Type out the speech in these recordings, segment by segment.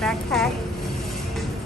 backpack.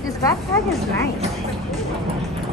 This backpack is nice.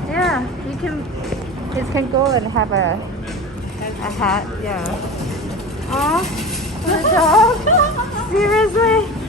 Yeah, you can it can go and have a a hat. Yeah. Oh, good job. Seriously.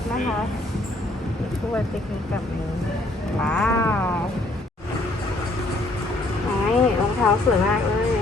นิกนะคะมีถ้วยปิกนิกแบบนี้ว้าวไอ้รองเท้าสวยมากเลย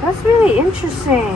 That's really interesting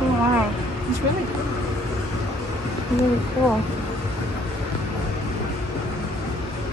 Oh wow It's really cool. really cool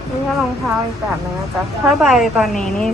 นี่ก็รองเท้าอีกแบบหนึงนะจ๊ะผ้าใบตอนนี้นี่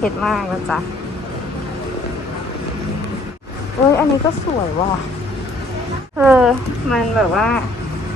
ฮิตมากนะจ๊ะเอ้ย อันนี้ก็สวยว่ะ เออ มันแบบว่า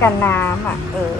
กันน้ำอะ เออ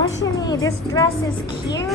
Roshini, this dress is cute.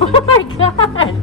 oh my god.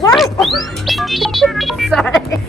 What? Sorry.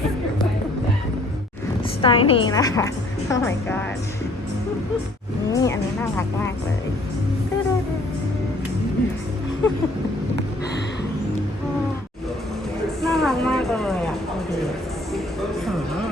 สไตล์นี้นะคะ Oh my god นี่อันนี้น่ารักมากเลย น่ารักมากเลยอ่ะ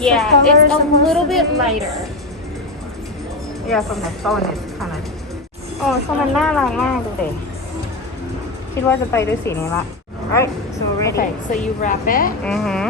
Yeah, color it's is a supposed little to bit be. lighter. Yeah, from the phone it's kind of โอ้ชมันน่ารักมากดูดิคิดว่าจะไปด้วยสีนี้ละ right so ready Okay, so you wrap it. อือ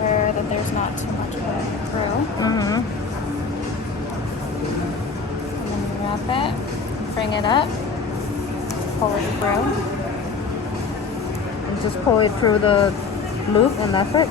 that there's not too much of a grill. Mm -hmm. And then wrap it, bring it up, pull it through. And just pull it through the loop and that's it?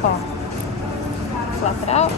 Cool. Fluff it out.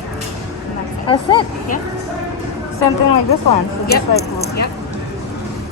That's it. that's it. Yeah. Same thing like this one. So yep. Like, yep.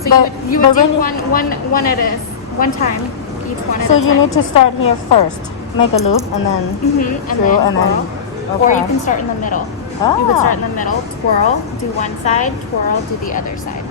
So but, you would, you would do one, one, one at a one time each one. so you time. need to start here first make a loop and then Mm-hmm. And then and then twirl. Or you can start in the middle. You could start in the middle, twirl, do one side, twirl, do the other side.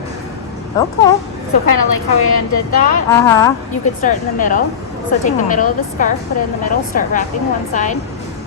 okay So kind of like how Ann did that. uh-huh You could start in the middle. So take the Hmm. middle of the scarf, put it in the middle, start wrapping one side,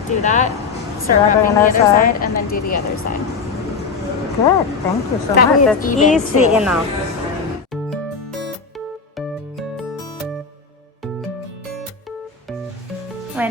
do that, start Wrapping wrapping the other side. side, and then do the other side. good thank you so That much that's easy enough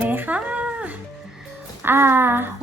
สวัสดีค่ะ อ่า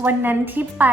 วันนั้นที่ไป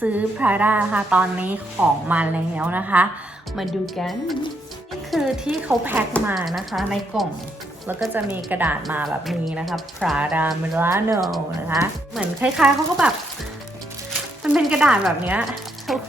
ซื้อพราดาค่ะ ตอนนี้ของมาแล้วนะคะ มาดูกัน นี่คือที่เขาแพ็คมานะคะในกล่อง แล้วก็จะมีกระดาษมาแบบนี้นะคะ Prada Milano นะคะ เหมือนคล้ายๆเขาก็แบบ มันเป็นกระดาษแบบเนี้ยทุก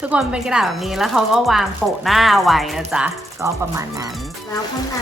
ทุกคนเป็นกระดาษแบบนี้แล้วเขาก็วางโปะหน้าไว้นะจ๊ะ ก็ประมาณนั้น แล้วข้างใน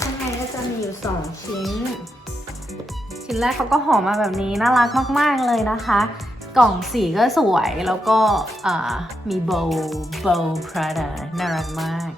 ข้างในก็จะมีอยู่สองชิ้น ชิ้นแรกเขาก็ห่อมาแบบนี้น่ารักมาก ๆ เลยนะคะ กล่องสีก็สวยแล้วก็มีโบว์โบว์พราดาน่ารักมาก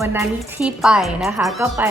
วันนั้นที่ไปนะคะก็ไป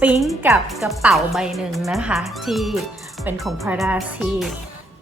ปิ๊งกับกระเป๋าใบหนึ่งนะคะ ที่เป็นของ Prada ที่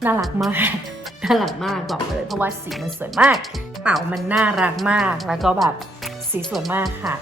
น่ารักมาก น่ารักมากบอกเลยเพราะว่าสีมันสวยมากกระเป๋ามันน่ารักมากแล้วก็แบบสีสวยมากค่ะ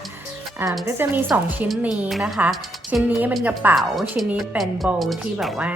อ่าก็จะมี 2 ชิ้นนี้นะคะ ชิ้นนี้เป็นกระเป๋า ชิ้นนี้เป็นโบว์ที่แบบว่า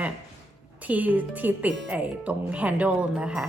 ที่ที่ติดไอ้ตรง handle นะคะ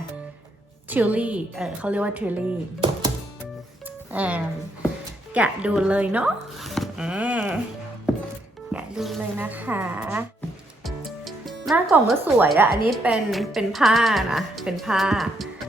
ทิลลี่เออเขาเรียกว่าทิลลี่อ่าแกะดูเลยเนาะอืมแกะดูเลยนะคะ หน้ากล่องก็สวยอะ่ะอันนี้เป็นเป็นผ้านะ เป็นผ้า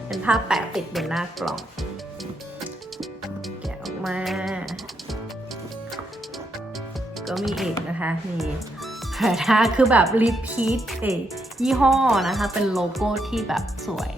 เป็นผ้าแปะปิดบนหน้ากล่อง แกะออกมา ก็มีอีกนะคะมีแพราด้าคือแบบรีพีทเอยี่ห้อนะคะ เป็นโลโก้ที่แบบสวย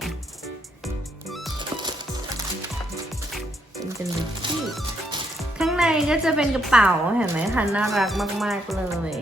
เป็นเป็นรีพีทข้างในก็จะเป็นกระเป๋าเห็นไหมคะน่ารักมาก ๆ เลย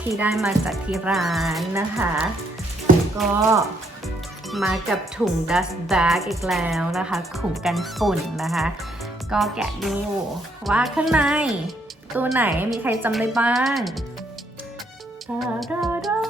ที่ได้มาจากที่ร้านนะคะ ก็มากับถุง dust bag อีกแล้วนะคะถุงกันฝุ่นนะคะ ก็แกะดูว่าข้างใน ตัวไหนมีใครจำได้บ้างดาดาดา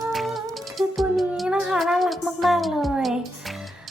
คือตัวนี้นะคะน่ารักมาก ๆ เลย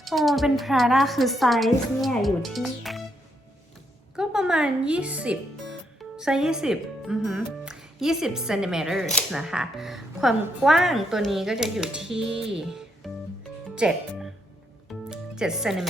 โอ้เป็น Prada คือไซส์เนี่ยอยู่ที่ ก็ประมาณ 20 ไซส์ 20 อือหือ20เซนติเมตรนะคะ ความกว้างตัวนี้ก็จะอยู่ที่ 7 7เซนติ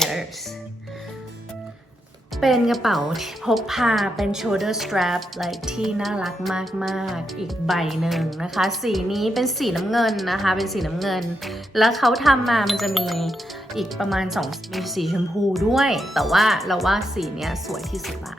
เป็นกระเป๋าที่พกพาเป็น shoulder strap like ที่น่ารักมากๆ อีกใบหนึ่งนะคะ สีนี้เป็นสีน้ำเงินนะคะ เป็นสีน้ำเงิน แล้วเขาทำมามันจะมีอีกประมาณ 2 มีสีชมพูด้วย แต่ว่าเราว่าสีเนี้ยสวยที่สุดละ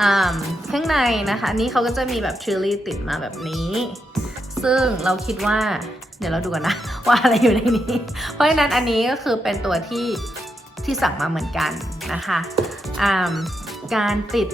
อ่าข้างในนะคะอันนี้เขาก็จะมีแบบทริลลี่ติดมาแบบนี้ ซึ่งเราคิดว่า เดี๋ยวเราดูกันนะ ว่าอะไรอยู่ในนี้ เพราะฉะนั้นอันนี้ก็คือเป็นตัวที่ ที่สั่งมาเหมือนกันนะคะการติด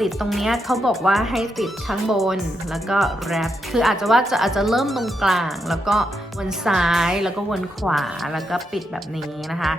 ติดตรงนี้เขาบอกว่าให้ติดข้างบนแล้วก็แรปคืออาจจะว่าจะอาจจะเริ่มตรงกลาง แล้วก็วนซ้ายแล้วก็วนขวาแล้วก็ปิดแบบนี้นะคะ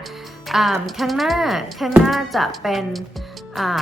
ข้างหน้าข้างหน้าจะเป็น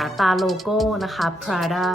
าตาโลโก้นะคะ Prada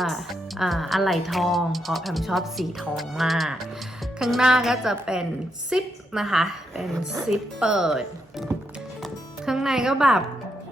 อ่าอะไหล่ทอง เพราะแพมชอบสีทองมาก ข้างหน้าก็จะเป็นซิปนะคะ เป็นซิปเปิด ในก็แบบ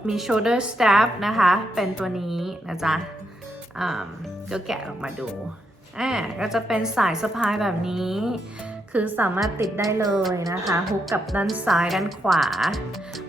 มี shoulder strap นะคะ เป็นตัวนี้นะจ๊ะอ่าก็แกะออกมาดูอ่าก็จะเป็นสายสะพายแบบนี้ คือสามารถติดได้เลยนะคะฮุกกับด้านซ้ายด้านขวา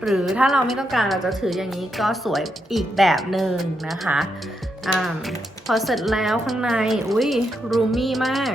หรือถ้าเราไม่ต้องการเราจะถืออย่างนี้ก็สวยอีกแบบหนึ่งนะคะอาพอเสร็จแล้วข้างใน อุ้ยรูมี่มาก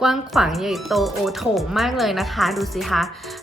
กว้างขวางใหญ่โตโอโถงมากเลยนะคะ ดูสิคะ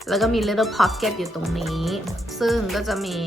แล้วก็มี little pocket อยู่ตรงนี้ ซึ่งก็จะมี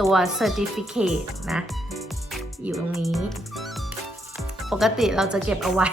ตัว certificate นะ อยู่ตรงนี้ ปกติเราจะเก็บเอาไว้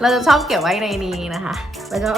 เราจะชอบเก็บไว้ในนี้นะคะ แล้วก็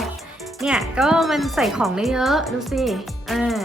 เนี่ยก็มันใส่ของได้เยอะ ดูสิอ่า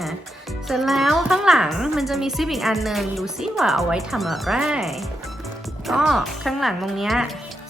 เสร็จแล้วข้างหลังมันจะมีซิปอีกอันหนึ่งดูสิว่าเอาไว้ทำอะไร ก็ข้างหลังตรงเนี้ย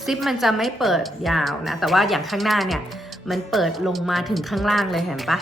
ซิปมันจะไม่เปิดยาวนะ แต่ว่าอย่างข้างหน้าเนี่ย มันเปิดลงมาถึงข้างล่างเลยเห็นปะ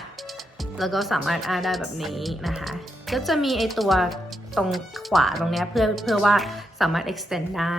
แล้วก็สามารถอ้าได้แบบนี้นะคะ ก็จะมีไอตัวตรงขวาตรงเนี้ยเพื่อเพื่อว่าสามารถ extend ได้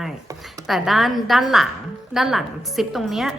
แต่ด้านด้านหลังด้านหลังซิปตรงเนี้ย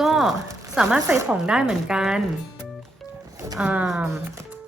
ก็สามารถใส่ของได้เหมือนกันอ่า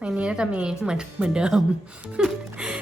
ในนี้ก็จะมีเหมือนเหมือนเดิม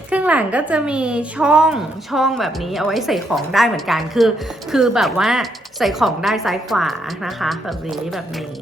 ข้างหลังก็จะมีช่องช่องแบบนี้เอาไว้ใส่ของได้เหมือนกันคือ คือแบบว่าใส่ของได้ซ้ายขวานะคะ แบบนี้แบบนี้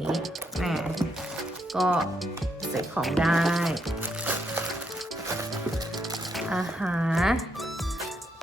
อ่าก็ใส่ของได้อ่าฮะ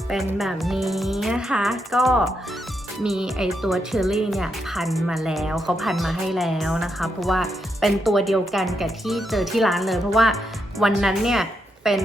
เป็นแบบนี้นะคะ ก็มีไอตัวเทอร์รี่เนี่ยพันมาแล้วเขาพันมาให้แล้วนะคะ เพราะว่า เป็นตัวเดียวกันกับที่เจอที่ร้านเลย เพราะว่าวันนั้นเนี่ยเป็น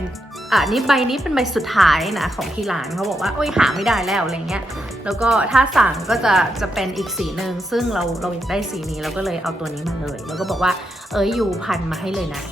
อ่านี่ใบนี้เป็นใบสุดท้ายนะของที่ร้านเขาบอกว่าโอ้ยหาไม่ได้แล้วอะไรเงี้ยแล้วก็ถ้าสั่งก็จะจะเป็นอีกสีหนึ่งซึ่งเราเราอยากได้สีนี้เราก็เลยเอาตัวนี้มาเลย แล้วก็บอกว่าเอ้ยอยู่พันมาให้เลยนะ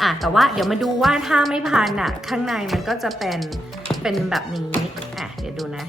อะแต่ว่าเดี๋ยวมาดูว่าถ้าไม่พันอะข้างในมันก็จะเป็นเป็นแบบนี้อะเดี๋ยวดูนะ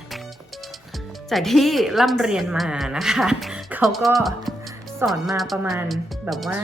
จากที่ร่ำเรียนมานะคะเขาก็ สอนมาประมาณแบบว่า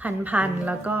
พันพันๆแล้วก็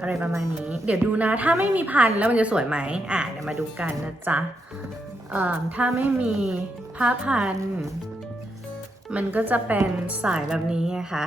อะไรประมาณนี้ เดี๋ยวดูนะ ถ้าไม่มีพันแล้วมันจะสวยไหมอะเดี๋ยวมาดูกันนะจ๊ะเอ่อถ้าไม่มีผ้าพัน มันก็จะเป็นสายแบบนี้ไงคะ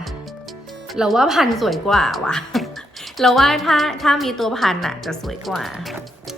เราว่าพันสวยกว่าว่ะเราว่าถ้าถ้ามีตัวพันอะจะสวยกว่า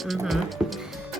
อือหือ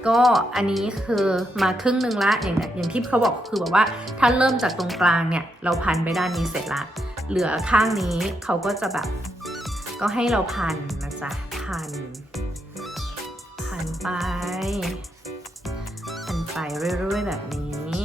ก็อันนี้คือมาครึ่งหนึ่งละอย่างอย่างที่เขาบอกคือแบบว่าถ้าเริ่มจากตรงกลางเนี่ย เราพันไปด้านนี้เสร็จละเหลือข้างนี้เขาก็จะแบบ ก็ให้เราพันนะจ๊ะพันพันไปพันไปเรื่อยๆแบบนี้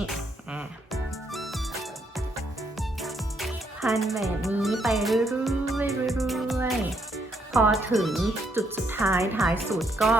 พันแบบนี้ไปเรื่อยๆเรื่อยๆพอถึงจุดสุดท้ายท้ายสุดก็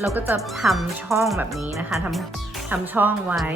เราก็จะทำช่องแบบนี้นะคะทำทำช่องไว้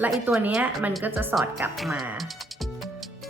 และไอตัวเนี้ยมันก็จะสอดกลับมา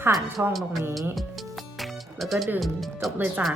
ผ่านช่องตรงนี้ แล้วก็ดึงจบเลยจ้ะ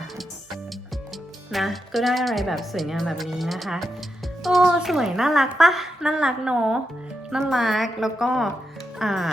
นะก็ได้อะไรแบบสวยงามแบบนี้นะคะ โอ้สวยน่ารักปะน่ารักเนาะน่ารักแล้วก็อ่า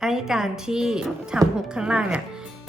ไอการที่ทำฮุกข้างล่างเนี่ย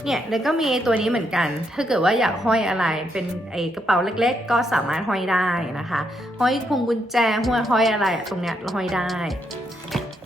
เนี่ยแล้วก็มีไอ้ตัวนี้เหมือนกัน ถ้าเกิดว่าอยากห้อยอะไรเป็นไอ้กระเป๋าเล็ก ๆ ก็สามารถห้อยได้นะคะ ห้อยพวงกุญแจห้อยห้อยอะไรอะตรงเนี้ยเราห้อยได้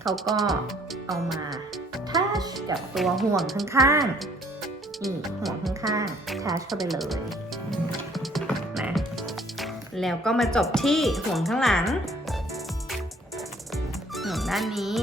เขาก็เอามาทัชกับตัวห่วงข้างๆนี่ห่วงข้างๆทัชเข้าไปเลยนะแล้วก็มาจบที่ห่วงข้างหลังห่วงด้านนี้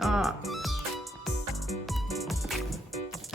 ก็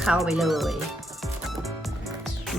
เข้าไปเลย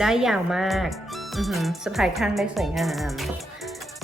ได้ยาวมากอือหือสะพายข้างได้สวยงาม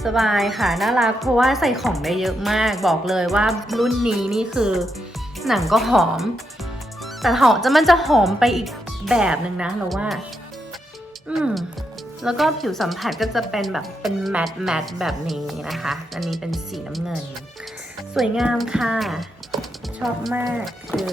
สบายค่ะ น่ารัก เพราะว่าใส่ของได้เยอะมาก บอกเลยว่ารุ่นนี้นี่คือหนังก็หอม แต่หอมจะมันจะหอมไปอีกแบบหนึ่งนะเราว่า อืมแล้วก็ผิวสัมผัสก็จะเป็นแบบเป็นแมตต์แมตต์แบบนี้นะคะ อันนี้เป็นสีน้ำเงิน สวยงามค่ะ ชอบมากคือ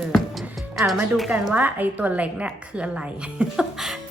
อะมาดูกันว่าไอ้ตัวเล็กเนี่ยคืออะไร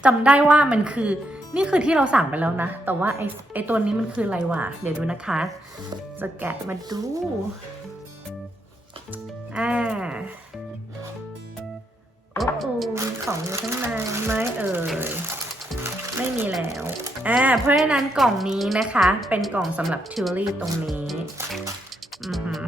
จำได้ว่ามันคือนี่คือที่เราสั่งไปแล้วนะ แต่ว่าไอ้ไอ้ตัวนี้มันคืออะไรวะ เดี๋ยวดูนะคะ จะแกะมาดู อ่า โอ้โหของอยู่ข้างในไหมเอ่ย ไม่มีแล้ว อ่า เพราะฉะนั้นกล่องนี้นะคะ เป็นกล่องสำหรับทิวลี่ตรงนี้ อือหือ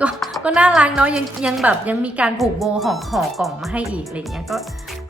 ก็ก็น่ารักเนาะยังยังแบบยังมีการผูกโบห่อห่อกล่องมาให้อีกอะไรเงี้ยก็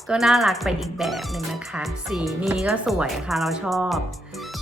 ก็น่ารักไปอีกแบบหนึ่งนะคะ สีนี้ก็สวยค่ะเราชอบ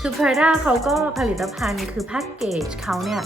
คือ Prada เขาก็ผลิตภัณฑ์คือแพ็กเกจเขาเนี่ย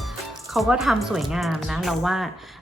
เขาก็ทำสวยงามนะ เราว่า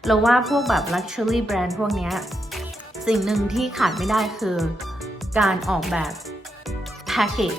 เราว่าพวกแบบ Luxury Brand พวกเนี้ยสิ่งหนึ่งที่ขาดไม่ได้คือการออกแบบแพ็กเกจ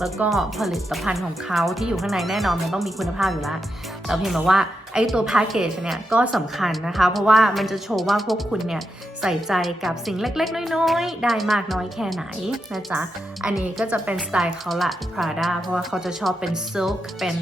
แล้วก็ผลิตภัณฑ์ของเขาที่อยู่ข้างในแน่นอนมันต้องมีคุณภาพอยู่แล้วแต่เพียงแต่ว่า ไอตัวแพ็กเกจเนี่ยก็สำคัญนะคะ เพราะว่ามันจะโชว์ว่าพวกคุณเนี่ยใส่ใจกับสิ่งเล็กๆ น้อยๆ ได้มากน้อยแค่ไหนนะจ๊ะ อันนี้ก็จะเป็นสไตล์เขาละ Prada เพราะว่าเขาจะชอบเป็น silk เป็น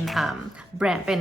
แบรนด์เป็น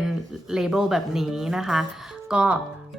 เลเบลแบบนี้นะคะ ก็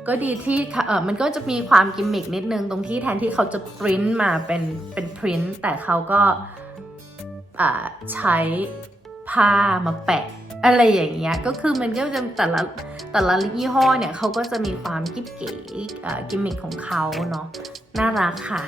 ก็ดีที่เออมันก็จะมีความกิมมิกนิดนึงตรงที่แทนที่เขาจะปริ้นมาเป็นเป็นพริ้นแต่เขาก็ใช้ ผ้ามาแปะ อะไรอย่างเงี้ยก็คือมันก็จะแต่ละแต่ละยี่ห้อเนี่ยเขาก็จะมีความกิ๊บเก๋เกิมมิคของเขาเนาะน่ารักค่ะ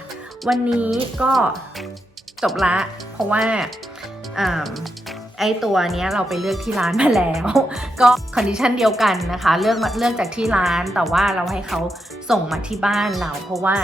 วันนี้ก็จบละ เพราะว่าอ่าไอตัวเนี้ยเราไปเลือกที่ร้านมาแล้ว ก็คอนดิชันเดียวกันนะคะ เลือกมาเลือกจากที่ร้านแต่ว่าเราให้เขาส่งมาที่บ้านเรา เพราะว่า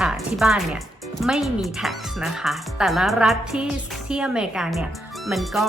อ่าที่บ้านเนี่ยไม่มี tax นะคะ แต่ละรัฐที่ที่อเมริกาเนี่ยมันก็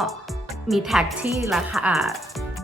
มีแท็กที่ราคา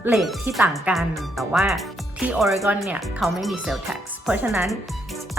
เลทที่ต่างกัน แต่ว่าที่ออริกอนเนี่ย เขาไม่มีเซล l tax เพราะฉะนั้น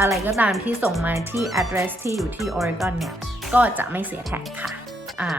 อะไรก็ตามที่ส่งมาที่ address ที่อยู่ที่ออริกอนเนี่ย ก็จะไม่เสียแท็กค่ะอ่า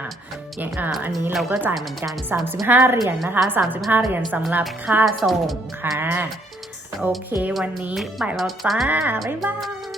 อย่างอ่าอันนี้เราก็จ่ายเหมือนกัน 35 เหรียญนนะคะ 35 เหรียญสำหรับค่าส่งค่ะ โอเค วันนี้ไปแล้วจ้า บ๊ายบาย